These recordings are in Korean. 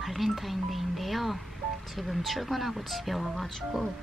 발렌타인데이인데요. 지금 출근하고 집에 와가지고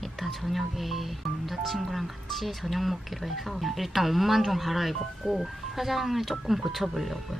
이따 저녁에 남자친구랑 같이 저녁 먹기로 해서 일단 옷만 좀 갈아입었고 화장을 조금 고쳐보려고요.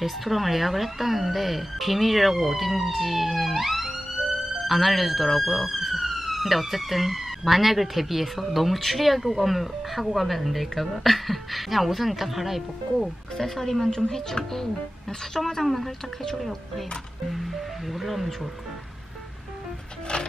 레스토랑을 예약을 했다는데 비밀이라고 어딘지는 안 알려주더라고요. 그래서 근데 어쨌든 만약을 대비해서 너무 추리하고 가면, 하고 가면 안 될까봐 그냥 옷은 일단 갈아입었고 액세서리만 좀 해주고 그냥 수정 화장만 살짝 해주려고 해요. 음, 뭘로 하면 좋을까?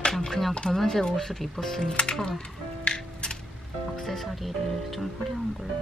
그냥, 그냥 검은색 옷을 입었으니까 액세서리를 좀 화려한 걸로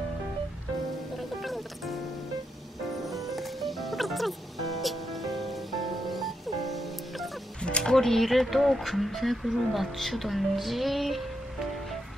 목걸이를 또 금색으로 맞추던지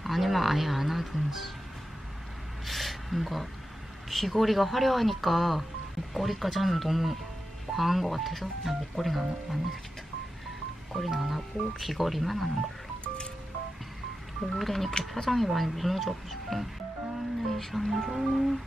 아니면 아예 안 하든지. 뭔가 귀걸이가 화려하니까 목걸이까지 하면 너무 과한 것 같아서 그냥 목걸이는 안, 하- 안 해야겠다. 목걸이는 안 하고 귀걸이만 하는 걸로. 오후 되니까 화장이 많이 무너져가지고 파운데이션으로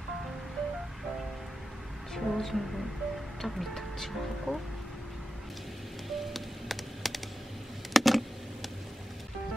지워진 거 딱 retouch하고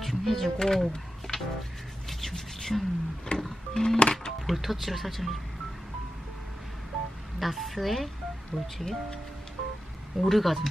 대충 해주고 대충 대충. 그다음에 볼터치로 살짝 나스의 뭐지 이게? 오르가즘.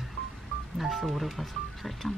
나스 오르가즘. 살짝.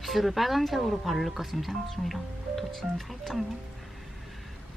입술을 빨간색으로 바를까 지금 생각 중이라 볼터치는 살짝만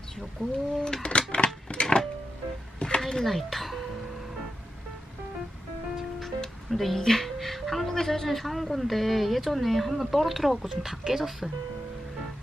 해주고 하이라이터 근데 이게 한국에서 예전에 사온 건데 예전에 한번 떨어뜨려갖고 좀 다 깨졌어요.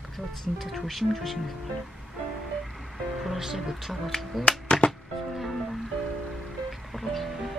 그래서 진짜 조심조심해서 발라. 브러쉬에 묻혀가지고 손에 한번 이렇게 덜어주고.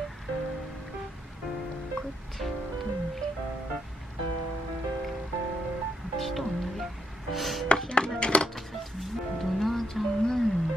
끝에 눈물이 아, 티도 안 나게? 피하면 살짝 살짝 눈화장은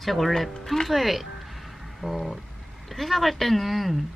제가 원래 평소에 뭐 회사 갈 때는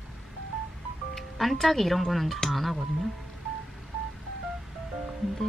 반짝이 이런 거는 잘 안 하거든요. 근데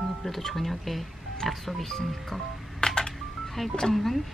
오늘 그래도 저녁에 약속이 있으니까 살짝만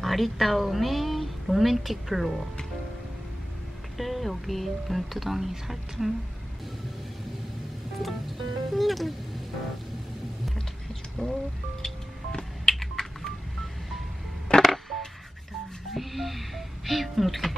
아리따움의 로맨틱 플로어를 여기 눈두덩이 살짝만 살짝 해주고 어떡해?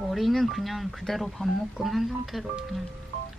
머리는 그냥 그대로 밥 먹고 한 상태로 그냥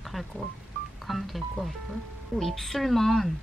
갈 거 가면 될 것 같고요. 또 입술만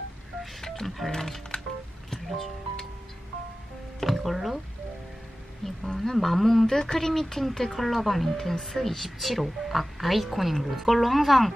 좀 발라줘. 같아요 이걸로? 이거는 마몽드 크리미 틴트 컬러밤 인텐스 27호 아, 아이코닉 로즈 이걸로 항상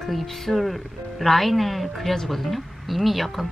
그 입술 라인을 그려주거든요. 이미 약간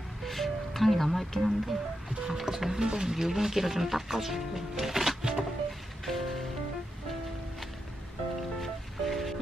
바탕이 남아있긴 한데 아, 그 전에 한번 유분기를 좀 닦아주고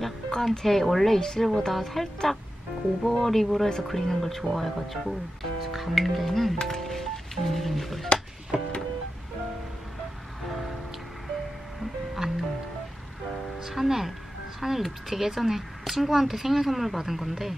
약간 제 원래 입술보다 살짝 overlip으로 해서 그리는 걸 좋아해가지고 그래서 가운데는 오늘은 이걸 어? 안 나온다 샤넬 샤넬 립스틱 예전에 친구한테 생일 선물 받은 건데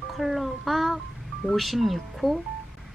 컬러가 56호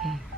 네.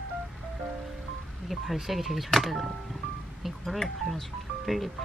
이게 발색이 되게 잘 되더라고요. 이거를 발라줄게요. full lip으로.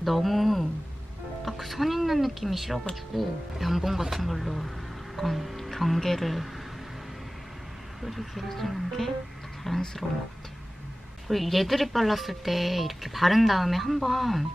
너무 딱 그 선 있는 느낌이 싫어가지고 연봉 같은 걸로 약간 경계를 흐리게 해주는 게더 자연스러운 것 같아요. 그리고 얘들이 발랐을 때 이렇게 바른 다음에 한번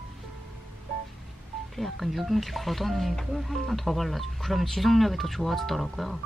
또 약간 유분기 걷어내고 한 번 더 발라줘. 그러면 지속력이 더 좋아지더라고요.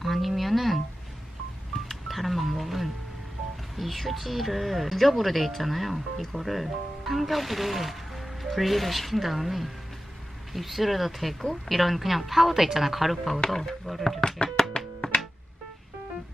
아니면은 다른 방법은 이 휴지를 두 겹으로 돼 있잖아요. 이거를 한 겹으로 분리를 시킨 다음에 입술에다 대고 이런 그냥 파우더 있잖아요. 가루 파우더. 그거를 이렇게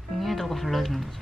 위에다가 발라주는 거죠.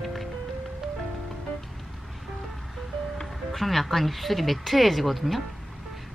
그러면 약간 입술이 매트해지거든요.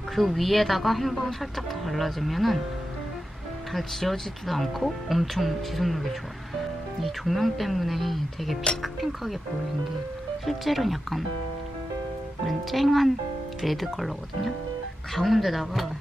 그 위에다가 한 번 살짝 더 발라주면은 잘 지워지지도 않고 엄청 지속력이 좋아요. 이 조명 때문에 되게 핑크핑크하게 보이는데 실제로는 약간 이건 쨍한 레드 컬러거든요. 가운데다가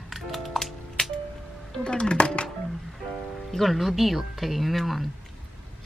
또 다른 레드 컬러. 이건 Ruby Woo 되게 유명한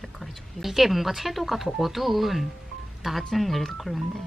색깔이죠. 이게 뭔가 채도가 더 어두운 낮은 레드 컬러인데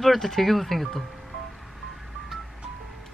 바를 때 되게 못생겼다.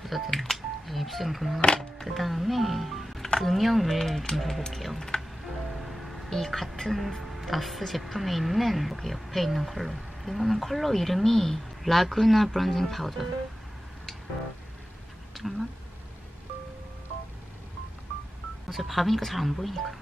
어쨌든 입술은 그만하고 그 다음에 음영을 좀 줘볼게요. 이 같은 NARS 제품에 있는 여기 옆에 있는 컬러 이거는 컬러 이름이 Laguna bronzing 파우더예요. 잠깐만 어차피 밤이니까 잘 안 보이니까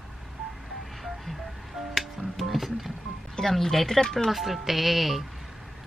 한번 했으면 될것 같아요. 그 다음 이 레드 립 발랐을 때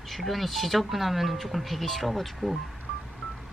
주변이 지저분하면 조금 뵈기 싫어가지고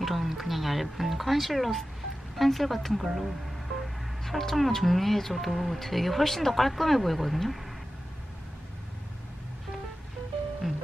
이런 그냥 얇은 컨실러 펜슬 같은 걸로 살짝만 정리해줘도 되게 훨씬 더 깔끔해 보이거든요. 음.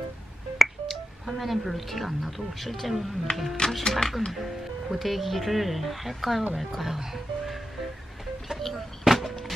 화면엔 별로 티가 안 나도 실제로는 이게 훨씬 깔끔해요. 고데기를 할까요 말까요?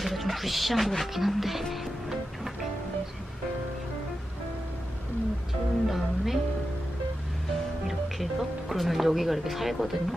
내가 좀 부시시한 것 같긴 한데 음, 튀운 다음에 이렇게 해서 그러면 여기가 이렇게 살거든요.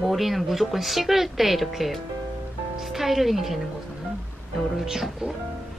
머리는 무조건 식을 때 이렇게 스타일링이 되는 거잖아요. 열을 주고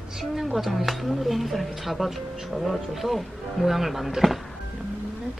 식는 과정에서 손으로 항상 이렇게 잡아줘, 잡아줘서 모양을 만들어요. 이런 거는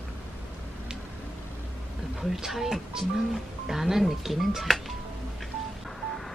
볼 차이 없지만 나만 느끼는 차이.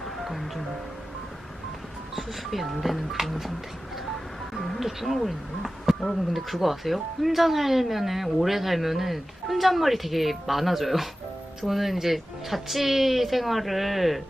약간 좀 수습이 안 되는 그런 상태입니다. 혼자 중얼거리는 거야. 여러분 근데 그거 아세요? 혼자 살면은 오래 살면은 혼잣말이 되게 많아져요. 저는 이제 자취 생활을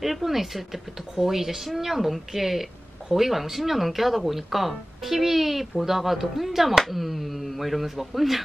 일본에 있을 때부터 거의 이제 10년 넘게 거의가 아니고 10년 넘게 하다 보니까 TV 보다가도 혼자 막 음, 막 이러면서 막 혼자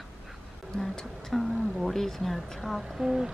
오늘 착장 머리 그냥 이렇게 하고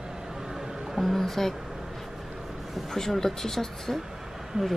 검은색 오프숄더 티셔츠를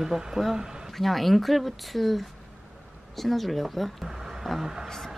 입었고요. 그냥 앵클 부츠 신어주려고요. 나가보겠습니다.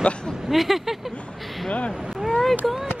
No. Where are we going?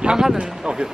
I haven't. Oh, here.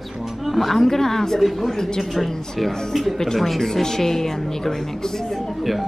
This one? I'm gonna ask the difference Yeah. Between sushi and nigiri mix Yeah.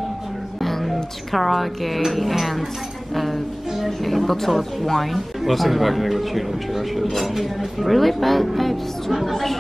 and karaage and uh, a bottle of wine. Well, I was thinking about getting with tuna and chirashi as well. Really bad babes, too much.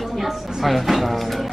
Hi, uh,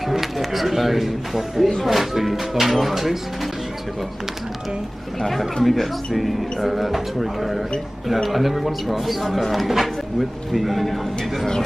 can we get a bottle of the wine, please? Two glasses. Okay. Uh, can we get the uh, tori karaage? Yeah, and then we wanted to ask um, with the uh,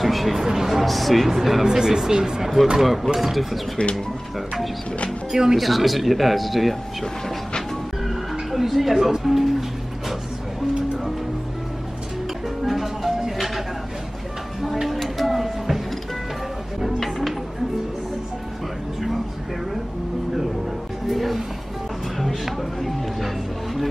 sushi C. Um, This the, is C. What, what, what's the difference between? Uh, did you see it? Do you want me This to is, ask? is it, yeah, is it, yeah, sure. Thanks.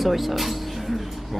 Soy sauce.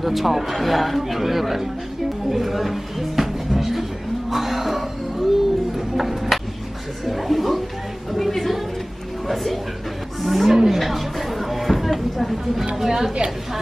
The top, yeah, a little bit.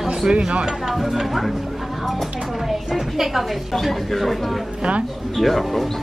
It's really nice. Can I? Yeah, of course.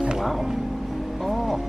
Oh, wow. Oh.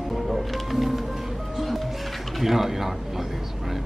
You know, you know, like these, right?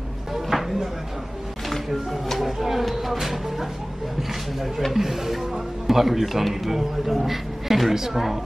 Like what you've done with the really smart.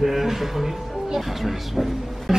That's really sweet.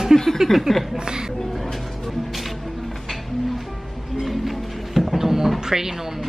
normal, pretty normal.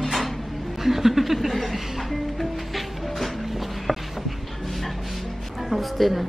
How's dinner?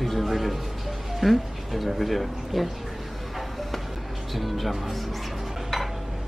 You did a video. Hmm? You did a video. Yes. Ginny and Gemma.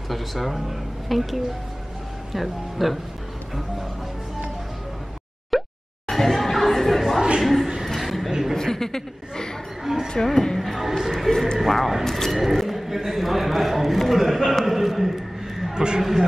Did I just say that? Thank you. No. No. Wow.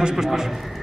Push, push, push, push.